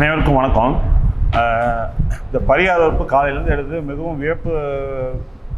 அனைவருக்கும் வணக்கம். இந்த பரிகார உறுப்பு காலையிலேருந்து எடுத்து மிகவும் வியப்பு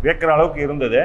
வியக்கிற அளவுக்கு இருந்தது.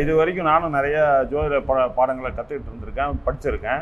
இது வரைக்கும் நானும் நிறைய ஜோதிட பா பாடங்களை கற்றுக்கிட்டு இருந்திருக்கேன் படிச்சிருக்கேன்.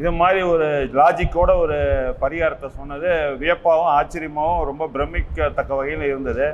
இது மாதிரி ஒரு லாஜிக்கோட ஒரு பரிகாரத்தை சொன்னது வியப்பாகவும் ஆச்சரியமாகவும் ரொம்ப பிரமிக்கத்தக்க வகையில் இருந்தது.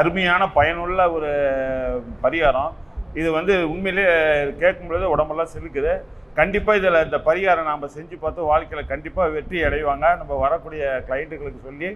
அருமையான பயனுள்ள ஒரு பரிகாரம். இது வந்து உண்மையிலே கேட்கும்பொழுது உடம்பெல்லாம் சிலுக்குது. கண்டிப்பாக இதில் இந்த பரிகாரம் நாம் செஞ்சு பார்த்து வாழ்க்கையில் கண்டிப்பாக வெற்றி அடைவாங்க. நம்ம வரக்கூடிய கிளைண்ட்டுகளுக்கு சொல்லி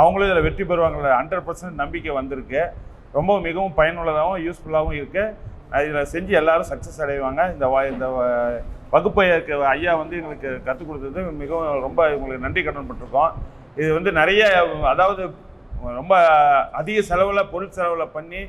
அவங்களும் இதில் வெற்றி பெறுவாங்கள ஹண்ட்ரட் பர்சன்ட் நம்பிக்கை வந்திருக்கு. ரொம்ப மிகவும் பயனுள்ளதாகவும் யூஸ்ஃபுல்லாகவும் இருக்குது இதில் செஞ்சு எல்லோரும் சக்ஸஸ் அடைவாங்க. இந்த வா இந்த வகுப்பை இருக்க ஐயா வந்து எங்களுக்கு கற்றுக் கொடுத்தது. மிகவும் ரொம்ப உங்களுக்கு நன்றி கடன் பட்டிருக்கோம். இது வந்து நிறைய அதாவது ரொம்ப அதிக செலவில் பொருள் செலவில் பண்ணி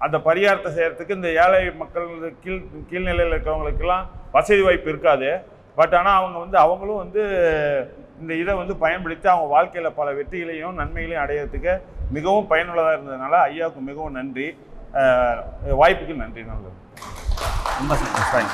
அந்த பரிகாரத்தை செய்கிறதுக்கு இந்த ஏழை மக்கள் கீழ் கீழ்நிலையில் இருக்கிறவங்களுக்கெல்லாம் வசதி வாய்ப்பு இருக்காது. பட் ஆனால் அவங்க வந்து அவங்களும் வந்து இந்த இதை வந்து பயன்படுத்தி அவங்க வாழ்க்கையில் பல வெற்றிகளையும் நன்மைகளையும் அடையிறதுக்கு மிகவும் பயனுள்ளதாக இருந்ததுனால ஐயாவுக்கு மிகவும் நன்றி. வாய்ப்புக்கு நன்றி நல்லது ரொம்ப சந்தோஷம்.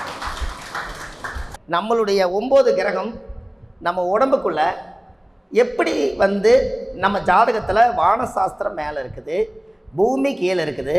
நம்மளுடைய ஒம்பது கிரகம் நம்ம உடம்புக்குள்ளே எப்படி வந்து நம்ம ஜாதகத்தில் வானசாஸ்திரம் மேலே இருக்குது? பூமி கீழே இருக்குது.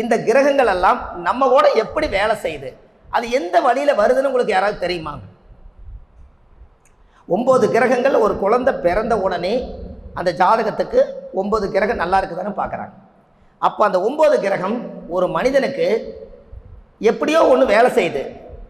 இந்த கிரகங்கள் எல்லாம் நம்ம கூட எப்படி வேலை செய்யுது? அது எந்த வழியில் வருதுன்னு உங்களுக்கு யாராவது தெரியுமா? ஒம்பது கிரகங்கள் ஒரு குழந்தை பிறந்த உடனே அந்த ஜாதகத்துக்கு ஒம்பது கிரகம் நல்லா இருக்குதுன்னு பார்க்குறாங்க. அப்போ அந்த ஒம்பது கிரகம் ஒரு மனிதனுக்கு எப்படியோ ஒன்று வேலை செய்யுது.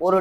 ஒரு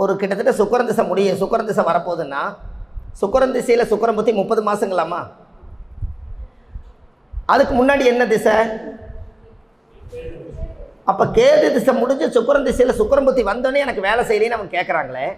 ஒரு கிட்டத்தட்ட சுக்கரந்திசை முடிய சுக்கரந்திசை வரப்போகுதுன்னா சுக்கரந்திசையில் சுக்கரம் பற்றி புத்தி முப்பது மாதங்களாமா அதுக்கு முன்னாடி என்ன திசை? அப்போ கேது திசை முடிஞ்சு சுக்கரன் திசையில் சுக்கரன் புத்தி வந்தோடனே எனக்கு வேலை செய்யலேன்னு அவங்க கேட்குறாங்களே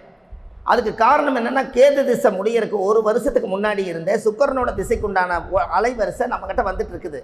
அதுக்கு காரணம் என்னென்னா கேது திசை முடியறதுக்கு ஒரு வருஷத்துக்கு முன்னாடி இருந்த சுக்கரனோட திசைக்குண்டான அலைவரிசை நம்மக்கிட்ட வந்துட்டு இருக்குது.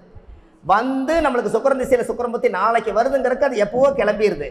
வந்து நம்மளுக்கு சுக்கரன் திசையில் சுக்கரன் புத்தி நாளைக்கு வருதுங்கிறதுக்கு அது எப்போவோ கிளம்பிடுது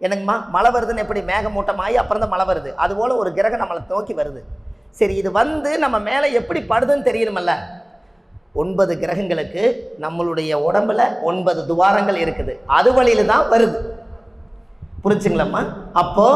என்னங்கம்மா? மழை வருதுன்னு எப்படி மேகமூட்டமாகி அப்புறம் தான் மழை வருது. அதுபோல் ஒரு கிரகம் நம்மளை நோக்கி வருது. சரி இது வந்து நம்ம மேலே எப்படி படுதுன்னு தெரியணுமல்ல. ஒன்பது கிரகங்களுக்கு நம்மளுடைய உடம்புல ஒன்பது துவாரங்கள் இருக்குது. அது வழியில தான் வருது. புரிச்சுங்களம்மா அப்போ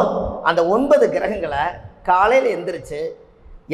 அந்த ஒன்பது கிரகங்களை காலையில் எந்திரிச்சு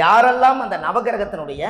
யாரெல்லாம் அந்த நவகிரகத்தினுடைய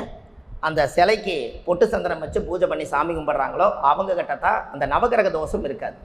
அந்த சிலைக்கு பொட்டு சந்தனம் வச்சு பூஜை பண்ணி சாமி கும்பிட்றாங்களோ அவங்க கிட்ட தான் அந்த நவகிரக தோஷம் இருக்காது.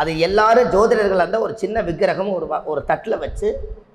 அது எல்லாரும் ஜோதிடர்கள் அந்த ஒரு சின்ன விக்கிரகம் ஒரு ஒரு தட்டில் வச்சு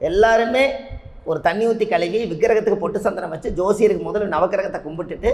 எல்லாருமே ஒரு தண்ணி ஊற்றி கழுவி விக்கிரகத்துக்கு பொட்டு சந்தனம் வச்சு ஜோசியருக்கு முதல்ல நவகிரகத்தை கும்பிட்டுட்டு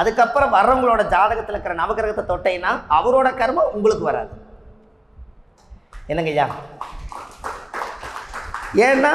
அதுக்கப்புறம் வர்றவங்களோட ஜாதகத்தில் இருக்கிற நவகிரகத்தை தொட்டைன்னா அவரோட கர்மம் உங்களுக்கு வராது. என்னங்க ஐயா ஏன்னா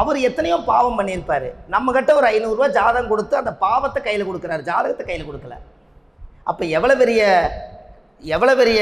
அவர் எத்தனையோ பாவம் பண்ணியிருப்பார். நம்ம கிட்ட ஒரு ஐநூறுரூவா ஜாதகம் கொடுத்து அந்த பாவத்தை கையில் கொடுக்குறாரு. ஜாதகத்தை கையில் கொடுக்கல. அப்போ எவ்வளோ பெரிய எவ்வளோ பெரிய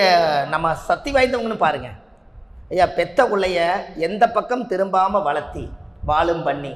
நம்ம சக்தி வாய்ந்தவங்கன்னு பாருங்கள் ஐயா பெத்த பிள்ளைய எந்த பக்கம் திரும்பாமல் வளர்த்தி வாழும் பண்ணி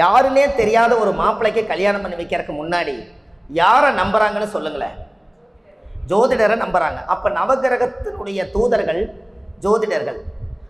யாருன்னே தெரியாத ஒரு மாப்பிள்ளைக்கு கல்யாணம் பண்ணி வைக்கிறதுக்கு முன்னாடி யாரை நம்புகிறாங்கன்னு சொல்லுங்களேன். ஜோதிடரை நம்புகிறாங்க அப்போ நவகிரகத்தினுடைய தூதர்கள் ஜோதிடர்கள்.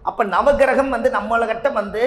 அப்போ நவகிரகம் வந்து நம்மளகிட்ட வந்து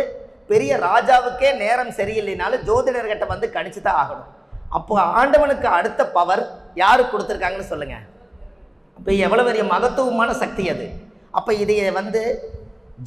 பெரிய ராஜாவுக்கே நேரம் சரியில்லைனாலும் ஜோதிடர்கிட்ட வந்து கணிச்சு தான் ஆகணும். அப்போ ஆண்டவனுக்கு அடுத்த பவர் யாருக்கு கொடுத்துருக்காங்கன்னு சொல்லுங்கள் அப்போ எவ்வளோ பெரிய மகத்துவமான சக்தி அது. அப்போ இதை வந்து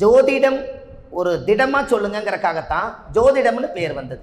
ஜோதிடம் ஒரு திடமாக சொல்லுங்கிறக்காகத்தான் ஜோதிடம்னு பேர் வந்தது.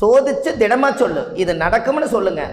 சோதிச்சு திடமாக சொல்லு. இது நடக்கும்னு சொல்லுங்க.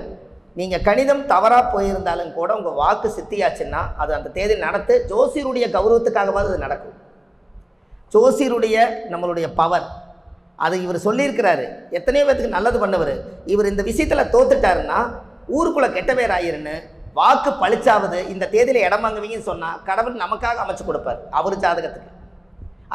நீங்கள் கணிதம் தவறாக போயிருந்தாலும் கூட உங்கள் வாக்கு சித்தியாச்சுன்னா அது அந்த தேதி நடத்து ஜோசியருடைய கௌரவத்துக்காகவாது அது நடக்கும். ஜோசியருடைய நம்மளுடைய பவர். அது இவர் சொல்லியிருக்கிறாரு. எத்தனையோ பேத்துக்கு நல்லது பண்ணவர். இவர் இந்த விஷயத்தில் தோத்துட்டாருன்னா ஊருக்குள்ளே கெட்ட பேர் ஆயிருன்னு வாக்கு பழிச்சாவது இந்த தேதியில் இடம் வாங்குவீங்கன்னு சொன்னால் கடவுள் நமக்காக அமைச்சு கொடுப்பார். அவர் ஜாதகத்துக்கு.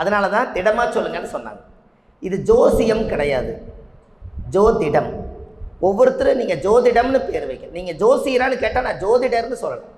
அதனால தான் திடமாக சொல்லுங்கன்னு சொன்னாங்க. இது ஜோசியம் கிடையாது. ஜோதிடம். ஒவ்வொருத்தரும் நீங்கள் ஜோதிடம்னு பேர் வைக்கணும் நீங்கள் ஜோசியரான்னு கேட்டால் நான் ஜோதிடர்னு சொல்லணும்.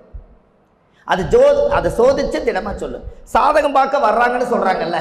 அது ஜோ அதை சோதிச்சு திடமாக சொல்லு. சாதகம் பார்க்க வர்றாங்கன்னு சொல்கிறாங்கல்ல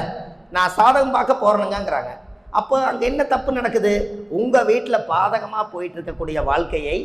நான் சாதகம் பார்க்க போகிறேனுங்கங்கிறாங்க அப்போ அங்கே என்ன தப்பு நடக்குது? உங்கள் வீட்டில் பாதகமாக போயிட்டு இருக்கக்கூடிய வாழ்க்கையை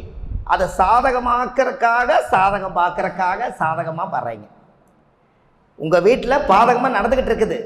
அதை சாதகமாக்கிறதுக்காக சாதகம் பார்க்கறக்காக சாதகமாக வர்றீங்க. உங்கள் வீட்டில் பாதகமாக நடந்துக்கிட்டு இருக்குது.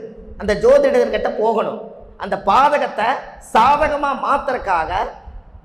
அந்த ஜோதிடர்கிட்ட போகணும். அந்த பாதகத்தை சாதகமாக மாத்துறக்காக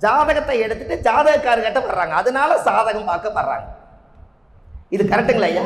ஜாதகத்தை எடுத்துட்டு ஜாதகக்காரர்கிட்ட வர்றாங்க. அதனால சாதகம் பார்க்க வர்றாங்க. இது கரெக்டுங்களா ஐயா?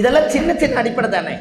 இதெல்லாம் சின்ன சின்ன அடிப்படை தானே.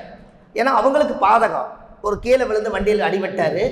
ஏன்னா அவங்களுக்கு பாதகம். ஒரு கீழே விழுந்து வண்டியில் அடிபட்டாரு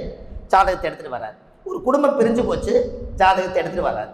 ஜாதகத்தை எடுத்துகிட்டு வர்றாரு. ஒரு குடும்பம் பிரிஞ்சு போச்சு ஜாதகத்தை எடுத்துகிட்டு வர்றாரு.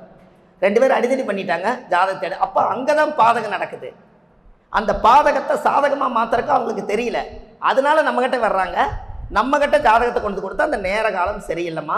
ரெண்டு பேரும் அடிதடி பண்ணிட்டாங்க ஜாதகத்தை எடு. அப்போ அங்கே தான் பாதகம் நடக்குது. அந்த பாதகத்தை சாதகமாக மாத்துறதுக்கு அவங்களுக்கு தெரியல. அதனால நம்மக்கிட்ட வர்றாங்க. நம்மக்கிட்ட ஜாதகத்தை கொண்டு கொடுத்தா அந்த நேர காலம் சரியில்லைம்மா.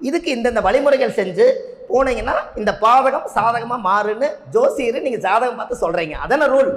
இதுக்கு இந்தந்த வழிமுறைகள் செஞ்சு போனீங்கன்னா இந்த பாதகம் சாதகமாக மாறுன்னு ஜோசியர் நீங்கள் ஜாதகம் பார்த்து சொல்கிறீங்க அதான ரூல்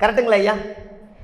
கரெக்டுங்களா ஐயா?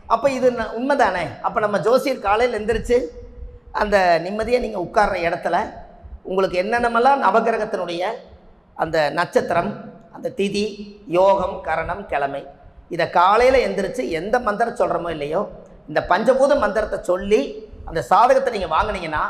அப்போ இது உண்மை உண்மைதானே? அப்போ நம்ம ஜோசியர் காலையில் எந்திரிச்சு அந்த நிம்மதியாக நீங்கள் உட்கார்ற இடத்துல உங்களுக்கு என்னென்னமெல்லாம் நவகிரகத்தினுடைய அந்த நட்சத்திரம் அந்த திதி யோகம் கரணம் கிழமை இதை காலையில் எந்திரிச்சு எந்த மந்திரம் சொல்கிறோமோ இல்லையோ இந்த பஞ்சபூத மந்திரத்தை சொல்லி அந்த சாதகத்தை நீங்கள் வாங்குனீங்கன்னா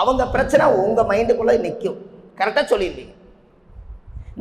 அவங்க பிரச்சனை உங்கள் மைண்டுக்குள்ளே நிற்கும் கரெக்டாக சொல்லியிருக்கீங்க.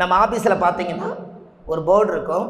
நம்ம ஆஃபீஸில் பார்த்தீங்கன்னா ஒரு போர்டு இருக்கும்.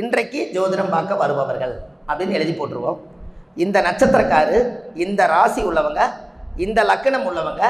இன்றைக்கு ஜோதிடம் பார்க்க வருபவர்கள் அப்படின்னு எழுதி போட்டுருவோம். இந்த நட்சத்திரக்காரு இந்த ராசி உள்ளவங்க இந்த லக்கணம் உள்ளவங்க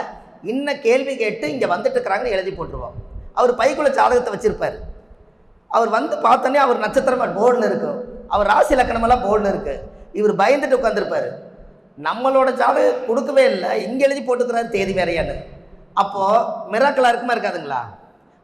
இன்ன கேள்வி கேட்டு இங்கே வந்துட்டு இருக்கிறாங்கன்னு எழுதி போட்டுருவோம். அவர் பைக்குள்ள ஜாதகத்தை வச்சுருப்பார். அவர் வந்து பார்த்தோன்னே அவர் நட்சத்திரம் போர்டில் இருக்கும் அவர் ராசி லக்கணமெல்லாம் போர்டில் இருக்குது இவர் பயந்துட்டு உட்காந்துருப்பார் நம்மளோட ஜாதகம் கொடுக்கவே இல்லை. இங்கே எழுதி போட்டுக்கிறாரு தேதி வேறையான்னு அப்போது மிராக்களாக இருக்குமா இருக்காதுங்களா?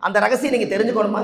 அந்த ரகசியம் நீங்கள் தெரிஞ்சுக்கணுமா?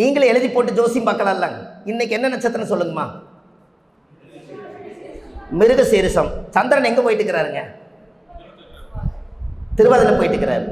நீங்களே எழுதி போட்டு ஜோசியம் பார்க்கலாம்ல இன்னைக்கு என்ன நட்சத்திரம் சொல்லுங்கம்மா. மிருக சீரிசம் சந்திரன் எங்கே போயிட்டு இருக்கிறாருங்க திருவாதிரை போயிட்டு இருக்கிறாரு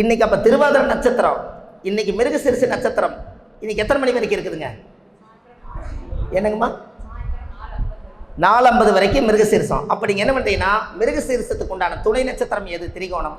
இன்னைக்கு அப்போ திருவாதிரை நட்சத்திரம். இன்னைக்கு மிருக சீரிச நட்சத்திரம். இன்னைக்கு எத்தனை மணி வரைக்கும் இருக்குதுங்க? என்னங்கம்மா? நாலு ஐம்பது வரைக்கும் மிருகசீரிசம். அப்போ நீங்கள் என்ன பண்ணுறீங்கன்னா மிருகசீரிசத்துக்கு உண்டான துணை நட்சத்திரம் எது? திரிகோணம்.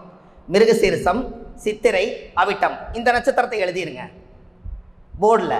மிருகசீரிசம் சித்திரை அவிட்டம். இந்த நட்சத்திரத்தை எழுதிருங்க. போர்டில்.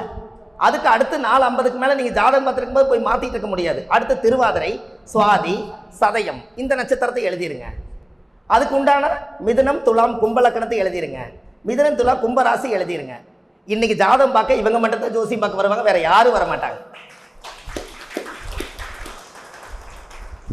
அதுக்கு அடுத்து நாலு ஐம்பதுக்கு மேலே நீங்கள் ஜாதகம் பார்த்துருக்கும் போது போய் மாற்றிட்டு இருக்க முடியாது. அடுத்து திருவாதிரை சுவாதி சதயம். இந்த நட்சத்திரத்தை எழுதிருங்க. அதுக்கு உண்டான மிதுனம் துலாம் கும்பலக்கணத்தை எழுதிருங்க. மிதுனம் துலா கும்பராசி எழுதிருங்க. இன்னைக்கு ஜாதகம் பார்க்க இவங்க மட்டும் தான் ஜோசியம் பார்க்க வருவாங்க வேற யாரும் வர மாட்டாங்க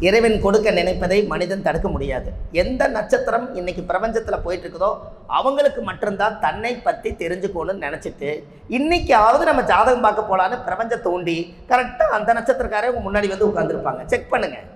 இறைவன் கொடுக்க நினைப்பதை மனிதன் தடுக்க முடியாது. எந்த நட்சத்திரம் இன்னைக்கு பிரபஞ்சத்தில் போயிட்டுருக்குதோ அவங்களுக்கு மட்டும்தான் தன்னை பற்றி தெரிஞ்சுக்கணும்னு நினச்சிட்டு இன்னைக்காவது நம்ம ஜாதகம் பார்க்க போகலான்னு பிரபஞ்ச தூண்டி கரெக்டாக அந்த நட்சத்திரக்காரே உங்கள் முன்னாடி வந்து உட்காந்துருப்பாங்க செக் பண்ணுங்கள்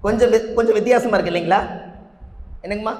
கொஞ்சம் வி- கொஞ்சம் வித்தியாசமாக இருக்கு இல்லைங்களா? என்னங்கம்மா?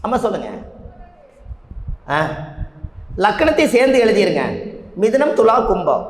அம்மா சொல்லுங்கள் ஆ? லக்கணத்தை சேர்ந்து எழுதிருங்க. மிதுனம் துலா கும்பம்.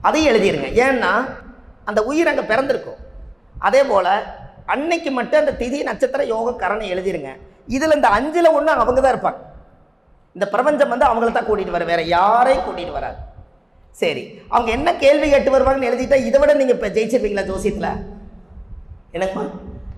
அதையும் எழுதிருங்க. ஏன்னா அந்த உயிர் அங்கே பிறந்திருக்கும். அதே போல் அன்னைக்கு மட்டும் அந்த திதி நட்சத்திர யோக கரணை எழுதிருங்க. இதில் இந்த அஞ்சில் ஒன்று அவங்க தான் இருப்பாங்க. இந்த பிரபஞ்சம் வந்து அவங்கள தான் கூட்டிகிட்டு வர வேற யாரையும் கூட்டிகிட்டு வராது. சரி அவங்க என்ன கேள்வி கேட்டு வருவாங்கன்னு எழுதிட்டா இதை விட நீங்கள் இப்போ ஜெயிச்சிருவீங்களா ஜோசியத்தில்? எனக்குமா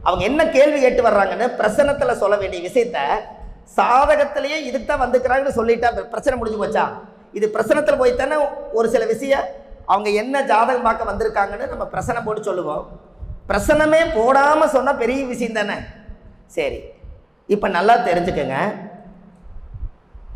அவங்க என்ன கேள்வி கேட்டு வர்றாங்கன்னு பிரசனத்தில் சொல்ல வேண்டிய விஷயத்த சாதகத்திலேயே இதுக்கு தான் வந்துக்கிறாங்கன்னு சொல்லிட்டா பிரச்சனை முடிஞ்சு போச்சா? இது பிரசனத்தில் போய் தானே ஒரு சில விஷயம் அவங்க என்ன ஜாதகம் பார்க்க வந்திருக்காங்கன்னு நம்ம பிரசனம் போட்டு சொல்லுவோம். பிரசனமே போடாமல் சொன்னால் பெரிய விஷயம் தானே? சரி. இப்போ நல்லா தெரிஞ்சுக்கங்க.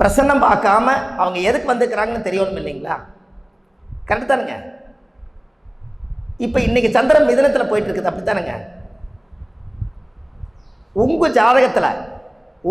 பிரசன்னம் பார்க்காம அவங்க எதுக்கு வந்திருக்கிறாங்கன்னு தெரியணும் இல்லைங்களா? கரெக்டு தானுங்க? இப்போ இன்றைக்கி சந்திரன் மிதனத்தில் போயிட்டுருக்குது அப்படி அப்படித்தானுங்க? உங்கள் ஜாதகத்தில்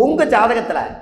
உங்கள் ஜாதகத்தில்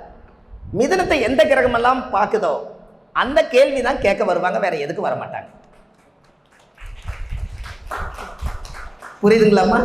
மிதனத்தை எந்த கிரகமெல்லாம் பார்க்குதோ அந்த கேள்வி தான் கேட்க வருவாங்க வேறு எதுக்கு வர மாட்டாங்க புரியுதுங்களாம்மா?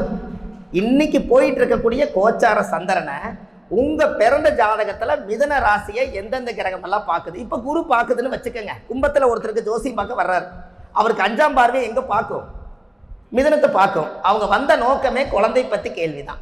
இன்னைக்கு போயிட்டு இருக்கக்கூடிய கோச்சார சந்திரனை உங்க பிறந்த ஜாதகத்துல மிதன ராசியை எந்தெந்த கிரகமெல்லாம் பார்க்குது? இப்போ குரு பார்க்குதுன்னு வச்சுக்கோங்க. கும்பத்துல ஒருத்தருக்கு ஜோசியம் பார்க்க வர்றாரு. அவருக்கு அஞ்சாம் பார்வை எங்க பார்க்கும்? மிதனத்தை பார்க்கும். அவங்க வந்த நோக்கமே குழந்தை பத்தி கேள்விதான்.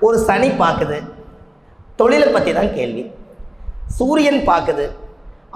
ஒரு சனி பார்க்குது. தொழிலை பற்றி தான் கேள்வி. சூரியன் பார்க்குது.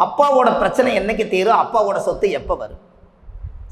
அப்பாவோட பிரச்சனை என்னைக்கு தீரும் அப்பாவோட சொத்து எப்போ வரும்?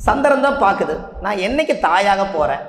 சந்திரன் தான் பார்க்குது நான் என்னைக்கு தாயாக போகிறேன்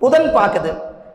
புதன் பார்க்குது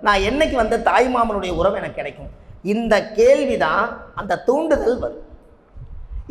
நான் என்னைக்கு வந்து தாய் மாமனுடைய உறவு எனக்கு கிடைக்கும்? இந்த கேள்வி தான் அந்த தூண்டுதல் வரும்.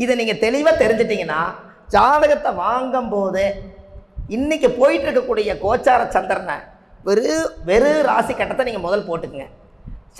இதை நீங்கள் தெளிவாக தெரிஞ்சிட்டிங்கன்னா ஜாதகத்தை வாங்கும் போது போயிட்டு இருக்கக்கூடிய கோச்சார சந்திரனை வெறு வெறு ராசி கட்டத்தை நீங்கள் முதல் போட்டுக்குங்க.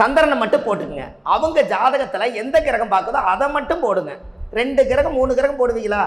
சந்திரனை மட்டும் போட்டுக்குங்க. அவங்க ஜாதகத்தில் எந்த கிரகம் பார்க்குதோ அதை மட்டும் போடுங்க. ரெண்டு கிரகம் மூணு கிரகம் போடுவீங்களா?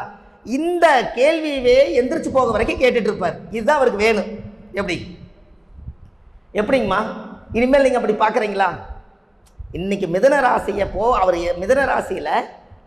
இந்த கேள்வியவே எந்திரிச்சு போக வரைக்கும் கேட்டுட்டு இருப்பார். இதுதான் அவருக்கு வேணும். எப்படி? எப்படிங்கம்மா? இனிமேல் நீங்கள் அப்படி பார்க்குறீங்களா? இன்னைக்கு மிதுன ராசியை போ அவர் மிதுன ராசியில்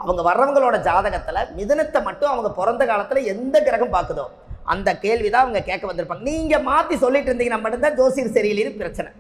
அவங்க வர்றவங்களோட ஜாதகத்தில் மிதுனத்தை மட்டும் அவங்க பிறந்த காலத்தில் எந்த கிரகம் பார்க்குதோ அந்த கேள்வி தான் அவங்க கேட்க வந்திருப்பாங்க. நீங்கள் மாற்றி சொல்லிட்டு இருந்தீங்கன்னா மட்டும்தான் ஜோசியர் சரியில்லைன்னு பிரச்சனை.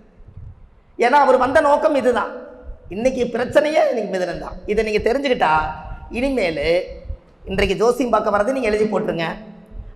ஏன்னா அவர் வந்த நோக்கம் இதுதான். இன்னைக்கு பிரச்சனையே இன்னைக்கு மிதனம் தான் இதை நீங்கள் தெரிஞ்சுக்கிட்டா இனிமேல் இன்றைக்கு ஜோசியம் பார்க்க வரது நீங்கள் எழுதி போட்டுருங்க.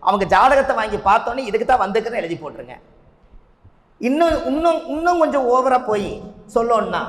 அவங்க ஜாதகத்தை வாங்கி பார்த்தோன்னே இதுக்கு தான் வந்துக்கிறேன்னு எழுதி போட்டுருங்க. இன்னும் இன்னும் இன்னும் கொஞ்சம் ஓவராக போய் சொல்லணும்னா.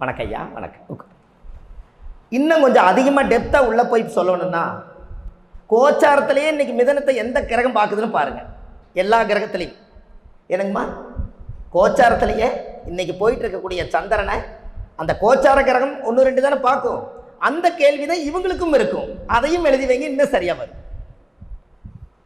வணக்கம் ஐயா வணக்கம். இன்னும் கொஞ்சம் அதிகமாக டெப்த்தாக உள்ளே போய் சொல்லணும்னா கோச்சாரத்திலேயே இன்றைக்கி மிதனத்தை எந்த கிரகம் பார்க்குதுன்னு பாருங்கள் எல்லா கிரகத்துலேயும். என்னங்கம்மா? கோச்சாரத்திலேயே இன்னைக்கு போயிட்டு இருக்கக்கூடிய சந்திரனை அந்த கோச்சார கிரகம் ஒன்று ரெண்டு தானே பார்க்கும். அந்த கேள்வி தான் இவங்களுக்கும் இருக்கும். அதையும் எழுதி வைங்க இன்னும் சரியாக வரும்.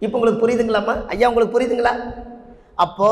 இப்போ உங்களுக்கு புரியுதுங்களாம்மா? ஐயா உங்களுக்கு புரியுதுங்களா? அப்போ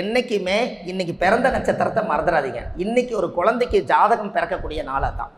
என்னைக்குமே இன்னைக்கு பிறந்த நட்சத்திரத்தை மறந்துடாதீங்க. இன்னைக்கு ஒரு குழந்தைக்கு ஜாதகம் பிறக்கக்கூடிய நாளாக தான்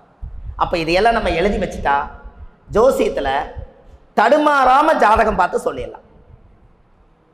அப்போ இதையெல்லாம் நம்ம எழுதி வச்சுட்டா ஜோசியத்தில் தடுமாறாமல் ஜாதகம் பார்த்து சொல்லிடலாம்.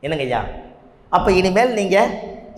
என்னங்க ஐயா? அப்போ இனிமேல் நீங்கள்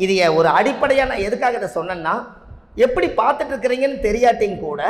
இதைய ஒரு அடிப்படையாக நான் எதுக்காக இதை சொன்னேன்னா எப்படி பார்த்துட்டு இருக்கிறீங்கன்னு தெரியாட்டையும் கூட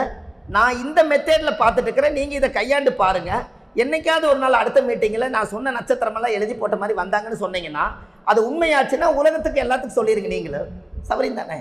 நான் இந்த மெத்தேடில் பார்த்துட்டு இருக்கிறேன் நீங்கள் இதை கையாண்டு பாருங்கள் என்னைக்காவது ஒரு நாள் அடுத்த மீட்டிங்கில் நான் சொன்ன நட்சத்திரமெல்லாம் எழுதி போட்ட மாதிரி வந்தாங்கன்னு சொன்னீங்கன்னா அது உண்மையாச்சுன்னா உலகத்துக்கு எல்லாத்துக்கும் சொல்லிடுங்க நீங்களும் சவரின் தானே?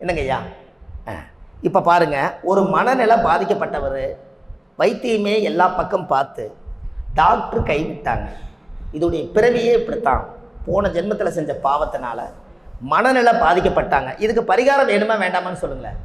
என்னங்க ஐயா? இப்போ பாருங்கள் ஒரு மனநிலை பாதிக்கப்பட்டவர் வைத்தியமே எல்லா பக்கம் பார்த்து டாக்டர் கைவிட்டாங்க. இதோடைய பிறவியே இப்படித்தான். போன ஜென்மத்தில் செஞ்ச பாவத்தினால மனநிலை பாதிக்கப்பட்டாங்க. இதுக்கு பரிகாரம் வேணுமா வேண்டாமான்னு சொல்லுங்களேன்.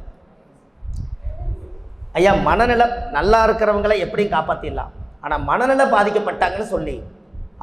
ஐயா மனநிலை நல்லா இருக்கிறவங்கள எப்படியும் காப்பாற்றிடலாம் ஆனால் மனநிலை பாதிக்கப்பட்டாங்கன்னு சொல்லி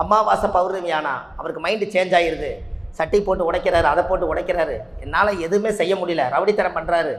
அமாவாசை பௌர்ணமி ஆனால் அவருக்கு மைண்டு சேஞ்ச் ஆகிருது சட்டி போட்டு உடைக்கிறாரு அதை போட்டு உடைக்கிறாரு. என்னால் எதுவுமே செய்ய முடியல. ரவுடித்தனம் பண்ணுறாரு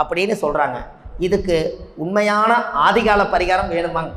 அப்படின்னு சொல்கிறாங்க இதுக்கு உண்மையான ஆதிகால பரிகாரம் வேணுமாங்க.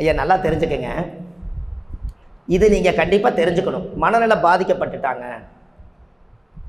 ஐயா நல்லா தெரிஞ்சுக்கங்க. இது நீங்கள் கண்டிப்பாக தெரிஞ்சுக்கணும். மனநிலை பாதிக்கப்பட்டுட்டாங்க.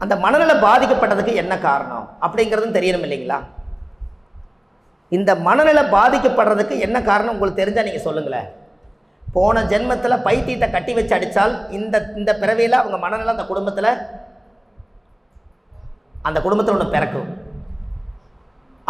அந்த மனநிலை பாதிக்கப்பட்டதுக்கு என்ன காரணம்? அப்படிங்கிறதும் தெரியணும் இல்லைங்களா? இந்த மனநிலை பாதிக்கப்படுறதுக்கு என்ன காரணம் உங்களுக்கு தெரிஞ்சால் நீங்கள் சொல்லுங்களேன். போன ஜென்மத்தில் பைத்தியத்தை கட்டி வச்சு அடித்தால் இந்த இந்த பிறவியில் அவங்க மனநிலை அந்த குடும்பத்தில் அந்த குடும்பத்தில் ஒன்று பிறக்கும்.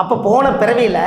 அப்போ போன பிறவியில்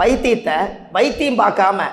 பைத்தியத்தை வைத்தியம் பார்க்காம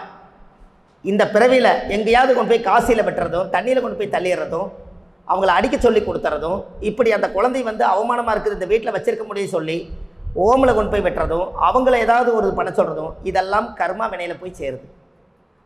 இந்த பிறவியில் எங்கேயாவது கொண்டு போய் காசியில் வெட்டுறதும் தண்ணியில் கொண்டு போய் தள்ளிடுறதும் அவங்கள அடிக்க சொல்லி கொடுத்துறதும் இப்படி அந்த குழந்தை வந்து அவமானமாக இருக்குது இந்த வீட்டில் வச்சிருக்க முடியும் சொல்லி ஓமில் கொண்டு போய் வெட்டுறதும் அவங்கள ஏதாவது ஒரு பண்ண சொல்கிறதும் இதெல்லாம் கர்மா வினையில் போய் சேருது.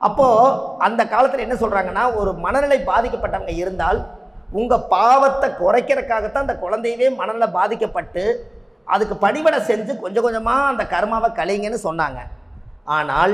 அப்போது அந்த காலத்தில் என்ன சொல்கிறாங்கன்னா ஒரு மனநிலை பாதிக்கப்பட்டவங்க இருந்தால் உங்கள் பாவத்தை குறைக்கிறதுக்காகத்தான் அந்த குழந்தையவே மனநிலை பாதிக்கப்பட்டு அதுக்கு பணிவிடை செஞ்சு கொஞ்சம் கொஞ்சமாக அந்த கர்மாவை கழிங்கன்னு சொன்னாங்க. ஆனால்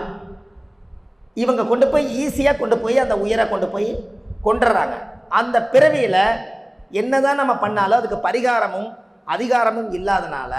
இவங்க கொண்டு போய் ஈஸியாக கொண்டு போய் அந்த உயிரை கொண்டு போய் கொண்டுறாங்க அந்த பிறவியில் என்னதான் நம்ம பண்ணாலும் அதுக்கு பரிகாரமும் அதிகாரமும் இல்லாதனால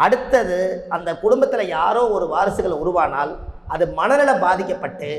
அடுத்தது அந்த குடும்பத்தில் யாரோ ஒரு வாரிசுகள் உருவானால் அது மனநல பாதிக்கப்பட்டு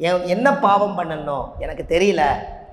என் என்ன பாவம் பண்ணணும்? எனக்கு தெரியல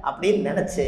அப்படின்னு நினச்சி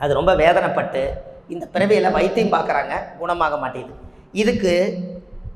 அது ரொம்ப வேதனைப்பட்டு இந்த பிறவியில் வைத்தியம் பார்க்குறாங்க குணமாக மாட்டேங்குது இதுக்கு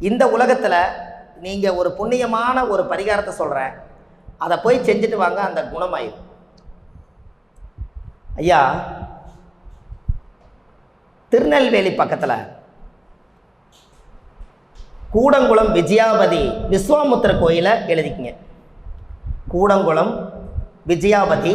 இந்த உலகத்தில் நீங்கள் ஒரு புண்ணியமான ஒரு பரிகாரத்தை சொல்கிறேன் அதை போய் செஞ்சுட்டு வாங்க அந்த குணமாயிடும் ஐயா திருநெல்வேலி பக்கத்தில் கூடங்குளம் விஜயாபதி விஸ்வாமுத்திர கோயிலை எழுதிக்கிங்க. கூடங்குளம் விஜயாபதி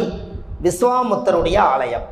விஸ்வாமுத்தருடைய ஆலயம்.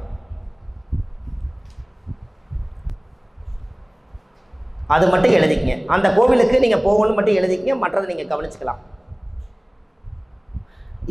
அது மட்டும் எழுதிக்கங்க. அந்த கோவிலுக்கு நீங்கள் போகணும்னு மட்டும் எழுதிக்கங்க மற்றதை நீங்கள் கவனிச்சுக்கலாம்.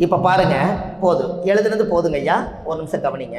இப்போ பாருங்க போதும். எழுதுனது போதுங்க ஐயா. ஒரு நிமிஷம் கவனிங்க.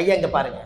ஐயா இங்கே பாருங்க.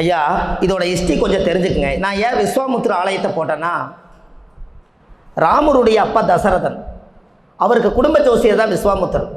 ஐயா இதோட ஹிஸ்ட்ரி கொஞ்சம் தெரிஞ்சுக்குங்க. நான் ஏன் விஸ்வாமுத்திர ஆலயத்தை போட்டேன்னா ராமருடைய அப்பா தசரதன். அவருக்கு குடும்ப ஜோசியர் தான் விஸ்வாமுத்தர்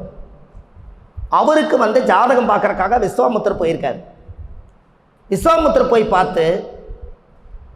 அவருக்கு வந்து ஜாதகம் பார்க்கறக்காக விஸ்வாமுத்தர் போயிருக்கார். விஸ்வாமுத்தர் போய் பார்த்து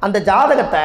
அந்த ஜாதகத்தை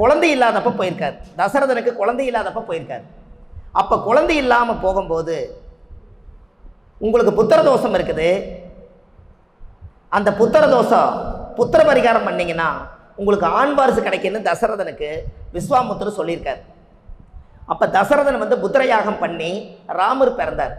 குழந்தை இல்லாதப்ப போயிருக்கார். தசரதனுக்கு குழந்தை இல்லாதப்ப போயிருக்காரு. அப்போ குழந்தை இல்லாமல் போகும்போது உங்களுக்கு புத்திர தோஷம் இருக்குது. அந்த புத்திர தோஷம் புத்திர பரிகாரம் பண்ணிங்கன்னா உங்களுக்கு ஆண் வாரிசு கிடைக்குன்னு தசரதனுக்கு விஸ்வாமுத்தர் சொல்லியிருக்கார். அப்போ தசரதன் வந்து புத்திர யாகம் பண்ணி ராமர் பிறந்தார்.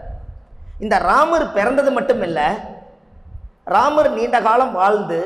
இந்த ராமர் பிறந்தது மட்டும் இல்லை ராமர் நீண்ட காலம் வாழ்ந்து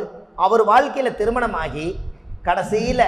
அவர் வாழ்க்கையில் திருமணமாகி கடைசியில்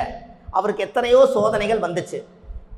அவருக்கு எத்தனையோ சோதனைகள் வந்துச்சு.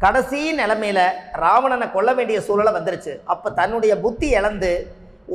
கடைசி நிலமையில் ராவணனை கொல்ல வேண்டிய சூழலை வந்துருச்சு. அப்போ தன்னுடைய புத்தி இழந்து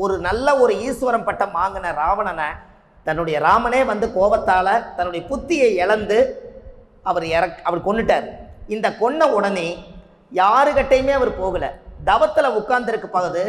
ஒரு நல்ல ஒரு ஈஸ்வரம் பட்டம் வாங்கின ராவணனை தன்னுடைய ராமனே வந்து கோபத்தால் தன்னுடைய புத்தியை இழந்து அவர் இறக் அவர் கொண்டுட்டார் இந்த கொன்ன உடனே யாருக்கிட்டையுமே அவர் போகலை. தவத்தில் உட்கார்ந்துருக்கு பகுது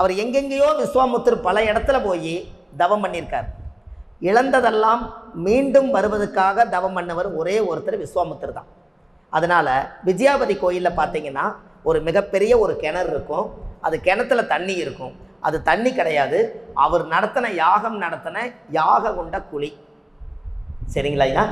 அவர் எங்கெங்கேயோ விஸ்வாமுத்தர் பல இடத்துல போய் தவம் பண்ணியிருக்கார். இழந்ததெல்லாம் மீண்டும் வருவதற்காக தவம் பண்ணவர் ஒரே ஒருத்தர் விஸ்வாமுத்தர் தான். அதனால் விஜயாபதி கோயிலில் பார்த்தீங்கன்னா ஒரு மிகப்பெரிய ஒரு கிணறு இருக்கும். அது கிணத்துல தண்ணி இருக்கும். அது தண்ணி கிடையாது. அவர் நடத்தின யாகம் நடத்தின யாக கொண்ட குழி. சரிங்களா ஐயா?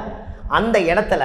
அந்த இடத்துல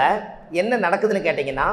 என்ன நடக்குதுன்னு கேட்டிங்கன்னா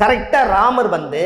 கரெக்டாக ராமர் வந்து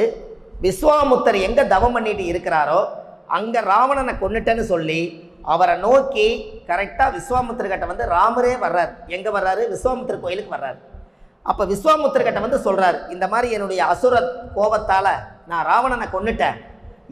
விஸ்வாமுத்தர் எங்கே தவம் பண்ணிட்டு இருக்கிறாரோ அங்கே ராவணனை கொன்னுட்டேன்னு சொல்லி அவரை நோக்கி கரெக்டாக விஸ்வாமுத்திரர்கிட்ட வந்து ராமரே வர்றார். எங்கே வர்றாரு? விஸ்வாமுத்திர கோயிலுக்கு வர்றாரு. அப்போ விஸ்வாமுத்திரர்கிட்ட வந்து சொல்கிறார் இந்த மாதிரி என்னுடைய அசுர கோபத்தால் நான் ராவணனை கொன்னுட்டேன்.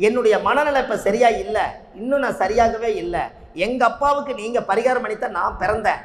என்னுடைய மனநிலை இப்போ சரியாக இல்லை. இன்னும் நான் சரியாகவே இல்லை. எங்கள் அப்பாவுக்கு நீங்கள் பரிகாரம் பண்ணித்தான் நான் பிறந்தேன்.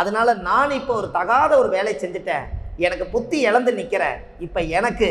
அதனால நான் இப்போ ஒரு தகாத ஒரு வேலை செஞ்சுட்டேன். எனக்கு புத்தி இழந்து நிற்கிறேன் இப்போ எனக்கு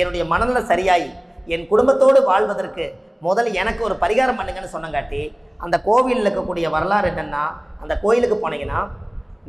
என்னுடைய மனநிலை சரியாயி என் குடும்பத்தோடு வாழ்வதற்கு முதல்ல எனக்கு ஒரு பரிகாரம் பண்ணுங்கன்னு சொன்னங்காட்டி அந்த கோவிலில் இருக்கக்கூடிய வரலாறு என்னென்னா அந்த கோயிலுக்கு போனீங்கன்னா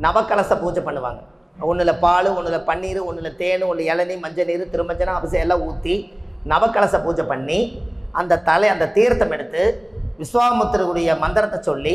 நவக்கலச பூஜை பண்ணுவாங்க. ஒன்றில் பால் ஒன்றில் பன்னீர் ஒன்றில் தேன் ஒன்று இளநீர் மஞ்சள் நீர் திருமஞ்சனம் அவசியம் எல்லாம் ஊற்றி நவக்கலச பூஜை பண்ணி அந்த தலை அந்த தீர்த்தம் எடுத்து விஸ்வாமுத்தருடைய மந்திரத்தை சொல்லி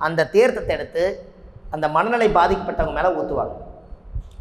அந்த தீர்த்தத்தை எடுத்து அந்த மனநிலை பாதிக்கப்பட்டவங்க மேலே ஊற்றுவாங்க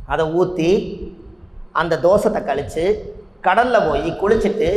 அதை ஊற்றி அந்த தோசத்தை கழித்து கடலில் போய் குளிச்சுட்டு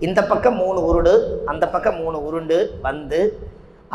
இந்த பக்கம் மூணு உருடு அந்த பக்கம் மூணு உருண்டு வந்து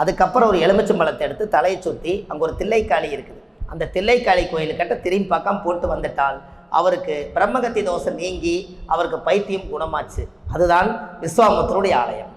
அதுக்கப்புறம் ஒரு எலுமிச்சம்பழத்தை எடுத்து தலையை சுற்றி அங்கே ஒரு தில்லைக்காளி இருக்குது. அந்த தில்லைக்காளி கோயிலுக்கிட்ட திரும்பி பார்க்காம போட்டு வந்துட்டால் அவருக்கு பிரம்மகத்தி தோசை நீங்கி அவருக்கு பைத்தியம் குணமாச்சு. அதுதான் விஸ்வாமுத்தருடைய ஆலயம்.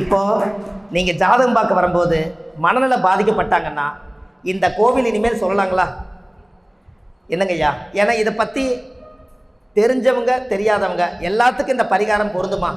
இப்போ நீங்கள் ஜாதகம் பார்க்க வரும்போது மனநல பாதிக்கப்பட்டாங்கன்னா இந்த கோவில் இனிமேல் சொல்லலாங்களா? என்னங்கய்யா ஏன்னா இதை பற்றி தெரிஞ்சவங்க தெரியாதவங்க எல்லாத்துக்கும் இந்த பரிகாரம் பொருந்துமா?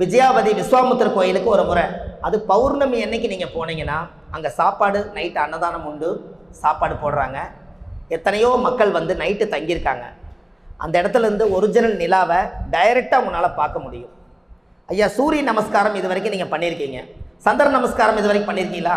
விஜயாபதி விஸ்வாமுத்திர கோயிலுக்கு ஒரு முறை. அது பௌர்ணமி என்னைக்கு நீங்கள் போனீங்கன்னா அங்கே சாப்பாடு நைட்டு அன்னதானம் உண்டு சாப்பாடு போடுறாங்க. எத்தனையோ மக்கள் வந்து நைட்டு தங்கியிருக்காங்க. அந்த இடத்துல இருந்து ஒரிஜினல் நிலாவை டைரெக்டாக உங்களால் பார்க்க முடியும். ஐயா சூரிய நமஸ்காரம் இது வரைக்கும் நீங்கள் பண்ணியிருக்கீங்க. சந்திர நமஸ்காரம் இது வரைக்கும் பண்ணியிருக்கீங்களா?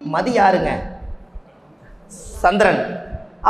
மதி யாருங்க? சந்திரன்.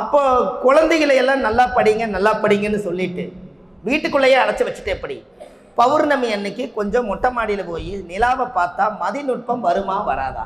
அப்போ குழந்தைகளை எல்லாம் நல்லா படிங்க நல்லா படிங்கன்னு சொல்லிட்டு வீட்டுக்குள்ளேயே அடைச்சி வச்சுட்டு எப்படி? பௌர்ணமி அன்னைக்கு கொஞ்சம் மொட்டை மாடியில் போய் நிலாவை பார்த்தா மதிநுட்பம் வருமா வராதா?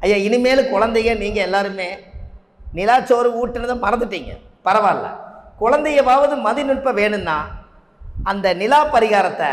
ஐயா இனிமேல் குழந்தைய நீங்கள் எல்லாருமே நிலாச்சோறு ஊட்டுனதை மறந்துட்டீங்க. பரவாயில்ல. குழந்தையவாவது மதிநுட்பம் வேணும்னா அந்த நிலா பரிகாரத்தை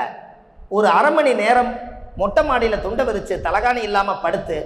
ஒரு அரை மணி நேரம் மொட்டை மாடியில் துண்டை விரித்து தலகாணி இல்லாமல் படுத்து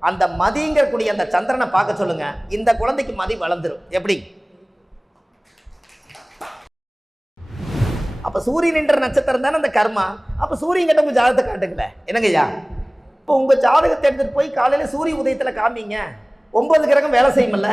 அந்த மதிங்கக்கூடிய அந்த சந்திரனை பார்க்க சொல்லுங்கள் இந்த குழந்தைக்கு மதி வளர்ந்துடும் எப்படி? அப்போ சூரியன் என்ற நட்சத்திரம் தானே அந்த கர்மா? அப்போ சூரியன் கிட்ட உங்கள் ஜாதகத்தை காட்டுங்களேன். என்னங்கய்யா இப்போ உங்கள் ஜாதகத்தை எடுத்துகிட்டு போய் காலையில் சூரிய உதயத்தில் காமிங்க. ஒன்பது கிரகம் வேலை செய்யுமில்ல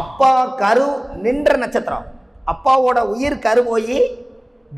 அப்பா கரு நின்ற நட்சத்திரம். அப்பாவோட உயிர் கரு போய்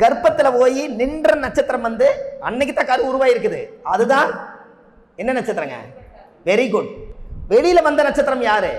கர்ப்பத்தில் போய் நின்ற நட்சத்திரம் வந்து அன்னைக்கு தான் கரு உருவாயிருக்குது. அதுதான் என்ன நட்சத்திரங்க? வெரி குட் வெளியில் வந்த நட்சத்திரம் யாரு?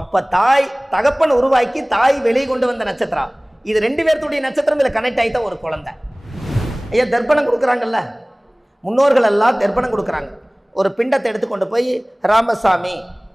அப்போ தாய் தகப்பன் உருவாக்கி தாய் வெளியே கொண்டு வந்த நட்சத்திரம். இது ரெண்டு பேர்த்துடைய நட்சத்திரம் இதில் கனெக்ட் ஆகிட்ட ஒரு குழந்தை. ஐயா தர்ப்பணம் கொடுக்குறாங்கல்ல? முன்னோர்கள் எல்லாம் தர்ப்பணம் கொடுக்குறாங்க. ஒரு பிண்டத்தை எடுத்து கொண்டு போய் ராமசாமி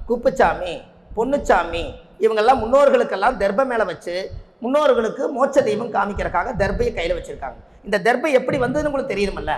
குப்புச்சாமி பொன்னுச்சாமி இவங்கெல்லாம் முன்னோர்களுக்கெல்லாம் தர்ப்ப மேலே வச்சு முன்னோர்களுக்கு மோட்ச தெய்வம் காமிக்கிறக்காக தர்பையை கையில் வச்சுருக்காங்க. இந்த தர்பை எப்படி வந்ததுன்னு உங்களுக்கு தெரியுமல்ல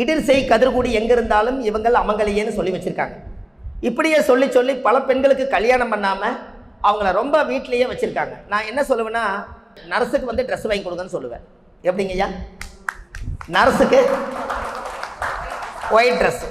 இடில் செய் கதிர்கூடி எங்கே இருந்தாலும் இவங்கள் அமங்கலையேன்னு சொல்லி வச்சுருக்காங்க. இப்படியே சொல்லி சொல்லி பல பெண்களுக்கு கல்யாணம் பண்ணாமல் அவங்கள ரொம்ப வீட்லேயே வச்சுருக்காங்க. நான் என்ன சொல்லுவேன்னா நர்ஸுக்கு வந்து ட்ரெஸ் வாங்கி கொடுங்கன்னு சொல்லுவேன். எப்படிங்க ஐயா? நர்ஸுக்கு ஒயிட் ட்ரெஸ்